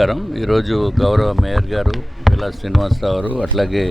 నమస్కారం. ఈరోజు గౌరవ మేయర్ గారు పిల్ల శ్రీనివాసరావు గారు అట్లాగే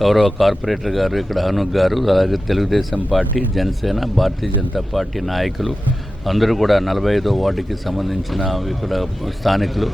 గౌరవ కార్పొరేటర్ గారు ఇక్కడ హనుక్ గారు అలాగే తెలుగుదేశం పార్టీ జనసేన భారతీయ జనతా పార్టీ నాయకులు అందరూ కూడా నలభై ఐదో వార్డుకి సంబంధించిన ఇక్కడ స్థానికులు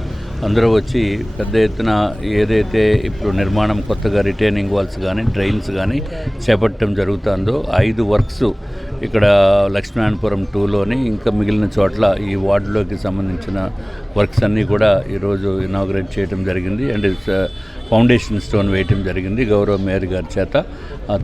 అందరూ వచ్చి పెద్ద ఎత్తున ఏదైతే ఇప్పుడు నిర్మాణం కొత్తగా రిటైనింగ్ వాల్స్ కానీ డ్రైన్స్ కానీ చేపట్టడం జరుగుతుందో ఐదు వర్క్స్ ఇక్కడ లక్ష్మీనారాయణపురం టూలోని ఇంకా మిగిలిన చోట్ల ఈ వార్డులోకి సంబంధించిన వర్క్స్ అన్నీ కూడా ఈరోజు ఇనాగ్రేట్ చేయడం జరిగింది. అండ్ ఫౌండేషన్ స్టోన్ వేయటం జరిగింది గౌరవ మేయర్ గారి చేత.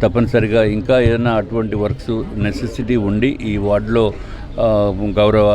తప్పనిసరిగా ఇంకా ఏదైనా అటువంటి వర్క్స్ నెసెసిటీ ఉండి ఈ వార్డులో గౌరవ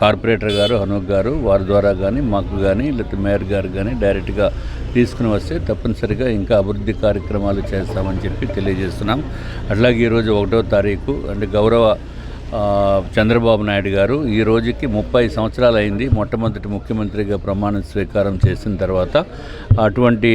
కార్పొరేటర్ గారు హనూక్ గారు వారి ద్వారా కానీ మాకు కానీ లేకపోతే మేయర్ గారు కానీ డైరెక్ట్గా తీసుకుని వస్తే తప్పనిసరిగా ఇంకా అభివృద్ధి కార్యక్రమాలు చేస్తామని చెప్పి తెలియజేస్తున్నాం. అట్లాగే ఈరోజు ఒకటో తారీఖు అంటే గౌరవ చంద్రబాబు నాయుడు గారు ఈ రోజుకి ముప్పై సంవత్సరాలు అయింది మొట్టమొదటి ముఖ్యమంత్రిగా ప్రమాణ స్వీకారం చేసిన తర్వాత అటువంటి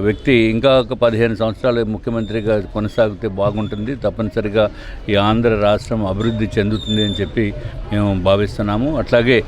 వ్యక్తి ఇంకా ఒక పదిహేను సంవత్సరాలు ముఖ్యమంత్రిగా కొనసాగితే బాగుంటుంది. తప్పనిసరిగా ఈ ఆంధ్ర రాష్ట్రం అభివృద్ధి చెందుతుంది అని చెప్పి మేము భావిస్తున్నాము. అట్లాగే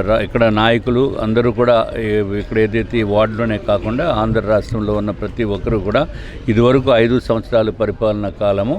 రా- ఇక్కడ నాయకులు అందరూ కూడా ఇక్కడ ఏదైతే ఈ వార్డులోనే కాకుండా ఆంధ్ర రాష్ట్రంలో ఉన్న ప్రతి ఒక్కరూ కూడా ఇదివరకు ఐదు సంవత్సరాల పరిపాలన కాలము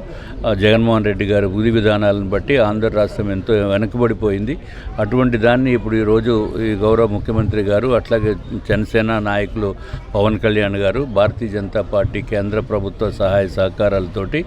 జగన్మోహన్ రెడ్డి గారు విధి విధానాలను బట్టి ఆంధ్ర రాష్ట్రం ఎంతో వెనకబడిపోయింది. అటువంటి దాన్ని ఇప్పుడు ఈరోజు ఈ గౌరవ ముఖ్యమంత్రి గారు అట్లాగే జనసేన నాయకులు పవన్ కళ్యాణ్ గారు భారతీయ జనతా పార్టీ కేంద్ర ప్రభుత్వ సహాయ సహకారాలతోటి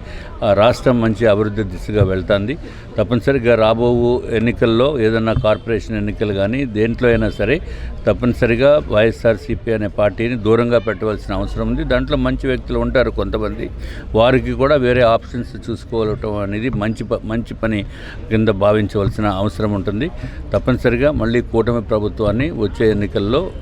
ఆ రాష్ట్రం మంచి అభివృద్ధి దిశగా వెళ్తుంది. తప్పనిసరిగా రాబో ఎన్నికల్లో ఏదన్నా కార్పొరేషన్ ఎన్నికలు కానీ దేంట్లో అయినా సరే తప్పనిసరిగా వైఎస్ఆర్సీపీ అనే పార్టీని దూరంగా పెట్టవలసిన అవసరం ఉంది. దాంట్లో మంచి వ్యక్తులు ఉంటారు కొంతమంది. వారికి కూడా వేరే ఆప్షన్స్ చూసుకోవటం అనేది మంచి ప- మంచి పని కింద భావించవలసిన అవసరం ఉంటుంది. తప్పనిసరిగా మళ్ళీ కూటమి ప్రభుత్వాన్ని వచ్చే ఎన్నికల్లో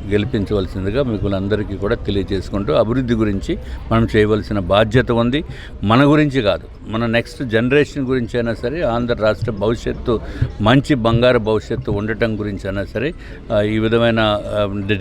గెలిపించవలసిందిగా మీకు అందరికీ కూడా తెలియజేసుకుంటూ అభివృద్ధి గురించి మనం చేయవలసిన బాధ్యత ఉంది. మన గురించి కాదు మన నెక్స్ట్ జనరేషన్ గురించి అయినా సరే ఆంధ్ర రాష్ట్ర భవిష్యత్తు మంచి బంగారు భవిష్యత్తు ఉండటం గురించి అయినా సరే ఈ విధమైన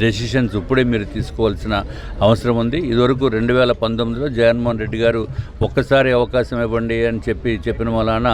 డెసిషన్స్ ఇప్పుడే మీరు తీసుకోవాల్సిన అవసరం ఉంది. ఇదివరకు రెండు వేల పంతొమ్మిదిలో జగన్మోహన్ రెడ్డి గారు ఒక్కసారి అవకాశం ఇవ్వండి అని చెప్పి చెప్పిన వలన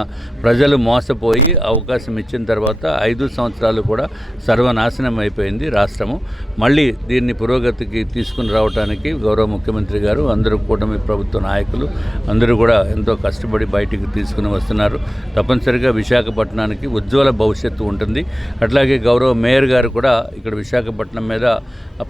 ప్రజలు మోసపోయి అవకాశం ఇచ్చిన తర్వాత ఐదు సంవత్సరాలు కూడా సర్వనాశనం అయిపోయింది రాష్ట్రము. మళ్ళీ దీన్ని పురోగతికి తీసుకుని రావడానికి గౌరవ ముఖ్యమంత్రి గారు అందరూ కూటమి ప్రభుత్వ నాయకులు అందరూ కూడా ఎంతో కష్టపడి బయటికి తీసుకుని వస్తున్నారు. తప్పనిసరిగా విశాఖపట్నానికి ఉజ్వల భవిష్యత్తు ఉంటుంది. అట్లాగే గౌరవ మేయర్ గారు కూడా ఇక్కడ విశాఖపట్నం మీద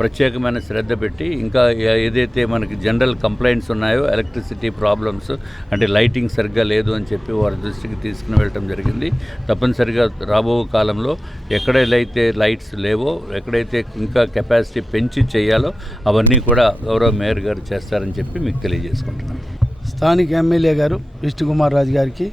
ప్రత్యేకమైన శ్రద్ధ పెట్టి ఇంకా ఏదైతే మనకి జనరల్ కంప్లైంట్స్ ఉన్నాయో ఎలక్ట్రిసిటీ ప్రాబ్లమ్స్ అంటే లైటింగ్ సరిగ్గా లేదు అని చెప్పి వారి దృష్టికి తీసుకుని వెళ్ళటం జరిగింది. తప్పనిసరిగా రాబో కాలంలో ఎక్కడైతే లైట్స్ లేవో ఎక్కడైతే ఇంకా కెపాసిటీ పెంచి చేయాలో అవన్నీ కూడా గౌరవ మేయర్ గారు చేస్తారని చెప్పి మీకు తెలియజేసుకుంటున్నాను. స్థానిక ఎమ్మెల్యే గారు విష్ణుకుమార్ రాజు గారికి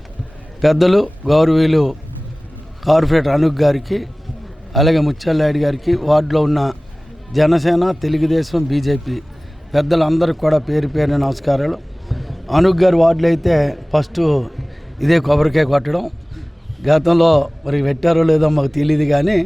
పెద్దలు గౌరవీయులు కార్పొరేటర్ అనూప్ గారికి అలాగే ముత్యాలనాయుడు గారికి వార్డులో ఉన్న జనసేన తెలుగుదేశం బీజేపీ పెద్దలందరికీ కూడా పేరు పేరు నమస్కారాలు. అనూప్ గారి వార్డులో అయితే ఫస్ట్ ఇదే కొబ్బరికాయ కొట్టడం. గతంలో మరి పెట్టారో లేదో మాకు తెలియదు కానీ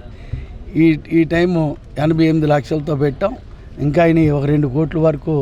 ఈ ఈ టైము ఎనభై ఎనిమిది లక్షలతో పెట్టాం. ఇంకా ఆయన ఒక రెండు కోట్ల వరకు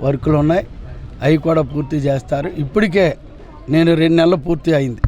వర్కులు ఉన్నాయి. అవి కూడా పూర్తి చేస్తారు. ఇప్పటికే నేను రెండు నెలలు పూర్తి అయింది.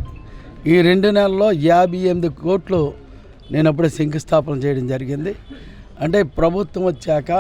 ఈ రెండు నెలల్లో యాభై ఎనిమిది కోట్లు నేను అప్పుడే శంకుస్థాపన చేయడం జరిగింది. అంటే ప్రభుత్వం వచ్చాక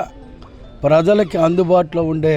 ప్రజలకి అందుబాటులో ఉండే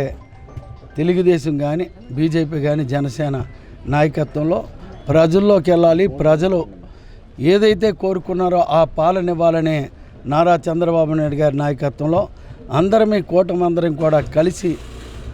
తెలుగుదేశం కానీ బీజేపీ కానీ జనసేన నాయకత్వంలో ప్రజల్లోకి వెళ్ళాలి. ప్రజలు ఏదైతే కోరుకున్నారో ఆ పాలన ఇవ్వాలనే నారా చంద్రబాబు నాయుడు గారి నాయకత్వంలో అందరమే కూటమందరం కూడా కలిసి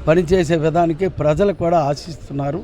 పనిచేసే విధానికి ప్రజలు కూడా ఆశిస్తున్నారు.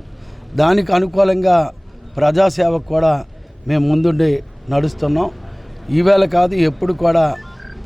దానికి అనుకూలంగా ప్రజాసేవకు కూడా మేము ముందుండి నడుస్తున్నాం. ఈవేళ కాదు ఎప్పుడు కూడా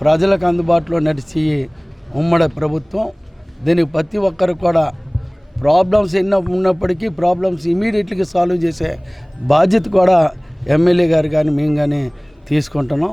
ప్రజలకు అందుబాటులో నడిచి ఉమ్మడి ప్రభుత్వం దీనికి ప్రతి ఒక్కరు కూడా ప్రాబ్లమ్స్ ఎన్న ఉన్నప్పటికీ ప్రాబ్లమ్స్ ఇమీడియట్గా సాల్వ్ చేసే బాధ్యత కూడా ఎమ్మెల్యే గారు కానీ మేము కానీ తీసుకుంటున్నాం.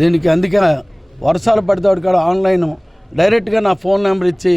దీనికి అందుకే వర్షాలు పడితే కూడా ఆన్లైన్ డైరెక్ట్గా నా ఫోన్ నెంబర్ ఇచ్చి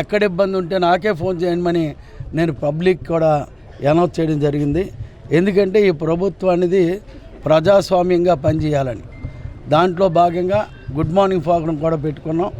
ఎక్కడ ఇబ్బంది ఉంటే నాకే ఫోన్ చేయమని నేను పబ్లిక్ కూడా అనౌన్స్ చేయడం జరిగింది. ఎందుకంటే ఈ ప్రభుత్వం అనేది ప్రజాస్వామ్యంగా పనిచేయాలని. దాంట్లో భాగంగా గుడ్ మార్నింగ్ ప్రోగ్రాం కూడా పెట్టుకున్నాం.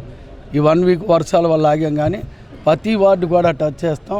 ఈ వన్ వీక్ వర్షాల వల్ల ఆగాం కానీ ప్రతి వార్డు కూడా టచ్ చేస్తాం.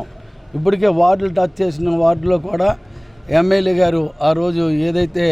ఇప్పటికే వార్డులు టచ్ చేసిన వార్డులో కూడా ఎమ్మెల్యే గారు ఆ రోజు ఏదైతే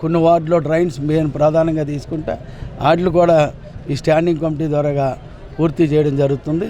కొన్ని వార్డులో డ్రైన్స్ మెయిన్ ప్రధానంగా తీసుకుంటే వాటిని కూడా ఈ స్టాండింగ్ కమిటీ ద్వారాగా పూర్తి చేయడం జరుగుతుంది.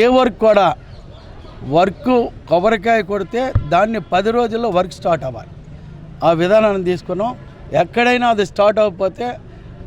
ఏ వర్క్ కూడా వర్క్ కొబ్బరికాయ కొడితే దాన్ని పది రోజుల్లో వర్క్ స్టార్ట్ అవ్వాలి. ఆ విధానాన్ని తీసుకున్నాం. ఎక్కడైనా అది స్టార్ట్ అవ్వకపోతే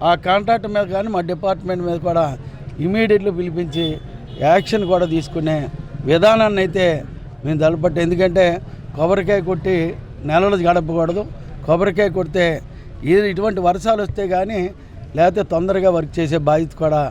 ఆ కాంట్రాక్ట్ మీద కానీ మా డిపార్ట్మెంట్ మీద కూడా ఇమీడియట్లీ పిలిపించి యాక్షన్ కూడా తీసుకునే విధానాన్ని అయితే మేము తలపట్టు. ఎందుకంటే కొబ్బరికాయ కొట్టి నెలలు గడపకూడదు. కొబ్బరికాయ కొడితే ఇది ఇటువంటి వర్షాలు వస్తే కానీ లేకపోతే తొందరగా వర్క్ చేసే బాధ్యత కూడా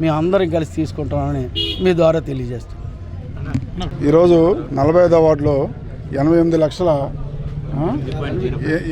మేము అందరం కలిసి తీసుకుంటామని మీ ద్వారా తెలియజేస్తాం ఈరోజు నలభై ఐదో వార్డులో ఎనభై ఎనిమిది లక్షల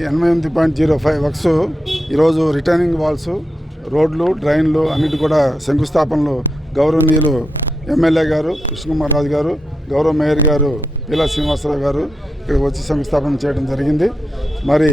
ఎనభై ఎనిమిది పాయింట్ జీరో ఫైవ్ వర్క్స్ ఈరోజు రిటర్నింగ్ వాల్స్ రోడ్లు డ్రైన్లు అన్నిటి కూడా శంకుస్థాపనలు గౌరవనీయులు ఎమ్మెల్యే గారు కృష్ణకుమార్ రాజు గారు గౌరవ మేయర్ గారు పీలా శ్రీనివాసరావు గారు ఇక్కడికి వచ్చి శంకుస్థాపన చేయడం జరిగింది. మరి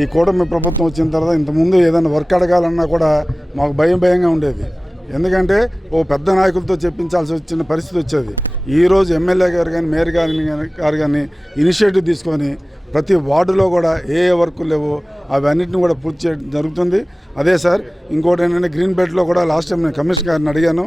ఈ కూటమి ప్రభుత్వం వచ్చిన తర్వాత ఇంతకుముందు ఏదైనా వర్క్ అడగాలన్నా కూడా మాకు భయం భయంగా ఉండేది. ఎందుకంటే ఓ పెద్ద నాయకులతో చెప్పించాల్సి వచ్చిన పరిస్థితి వచ్చేది. ఈరోజు ఎమ్మెల్యే గారు కానీ మేయర్ గారి గారు కానీ ఇనిషియేటివ్ తీసుకొని ప్రతి వార్డులో కూడా ఏ ఏ వర్కులు లేవో అవన్నిటిని కూడా పూర్తి చేయడం జరుగుతుంది. అదే సార్ ఇంకోటి ఏంటంటే గ్రీన్ బెల్ట్లో కూడా లాస్ట్ టైం నేను కమిషనర్ గారిని అడిగాను.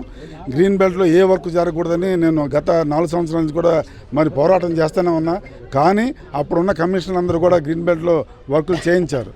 గ్రీన్ బెల్ట్లో ఏ వర్క్ జరగకూడదని నేను గత నాలుగు సంవత్సరాల నుంచి కూడా మరి పోరాటం చేస్తూనే ఉన్నా. కానీ అప్పుడున్న కమిషనర్ అందరూ కూడా గ్రీన్ బెల్ట్లో వర్కులు చేయించారు.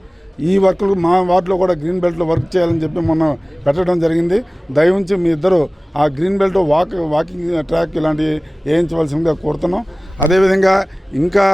ఈ వర్క్లు మా వార్డులో కూడా గ్రీన్ బెల్ట్లో వర్క్ చేయాలని చెప్పి మొన్న పెట్టడం జరిగింది. దయవుంచి మీ ఇద్దరు ఆ green belt walk walking track ఇలాంటివి వేయించవలసిందిగా కోరుతున్నాం. అదేవిధంగా ఇంకా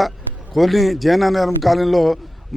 కొన్ని జయనారాయణ కాలనీలో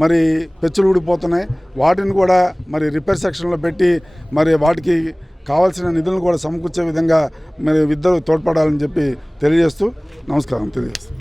మరి పెచ్చులు ఊడిపోతున్నాయి. వాటిని కూడా మరి రిపేర్ సెక్షన్లో పెట్టి మరి వాటికి కావాల్సిన నిధులను కూడా సమకూర్చే విధంగా మరి ఇద్దరు తోడ్పడాలని చెప్పి తెలియజేస్తూ నమస్కారం తెలియజేస్తాను